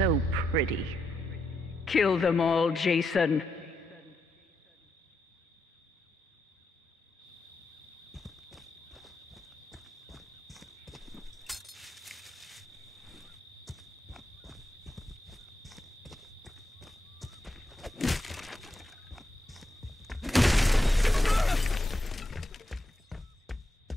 So pretty. Kill them all, Jason.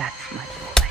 That's my boy.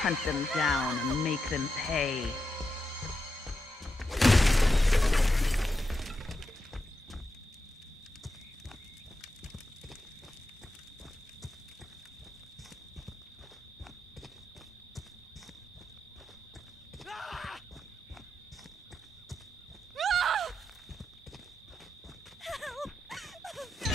Hunt them down and make them pay.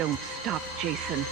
Don't stop, Jason.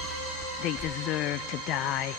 They deserve to die.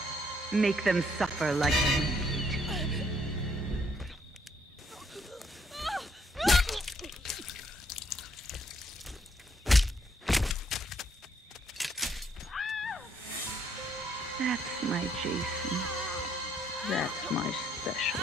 Make them suffer like we did. That's my Jason. That's my special,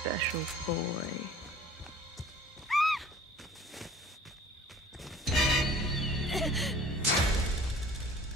special boy.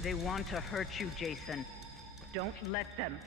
They want to hurt you, Jason. Don't let them.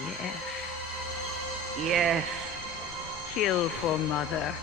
Yes. Yes. Kill for mother.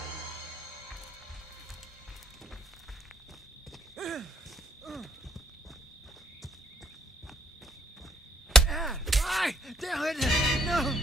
Ah, damn it! No!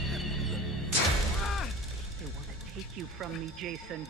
They want to take you from me, Jason.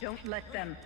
Don't let them.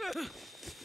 That's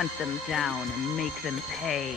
Hunt them down and make them pay.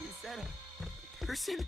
Is that a person?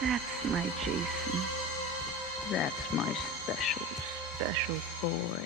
That's my Jason. That's my special, special boy.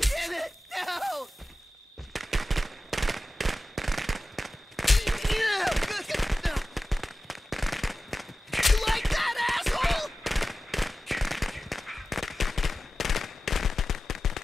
Damn it! No! You like that, asshole?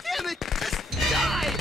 Damn it! Just die!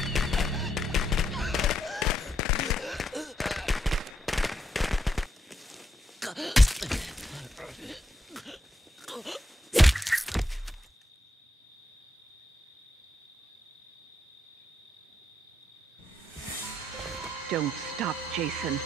Don't stop, Jason.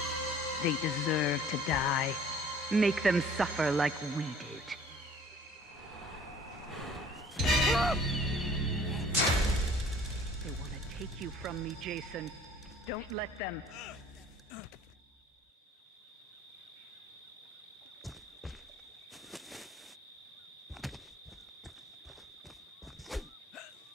They deserve to die. Make them suffer like we did. They want to take you from me, Jason. Don't let them.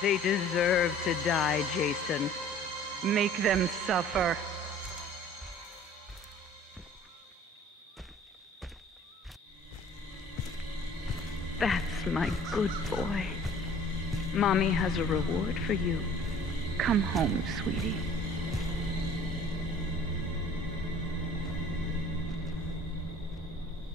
They deserve to die, Jason. Make them suffer. That's my good boy. Mommy has a reward for you. Come home, sweetie.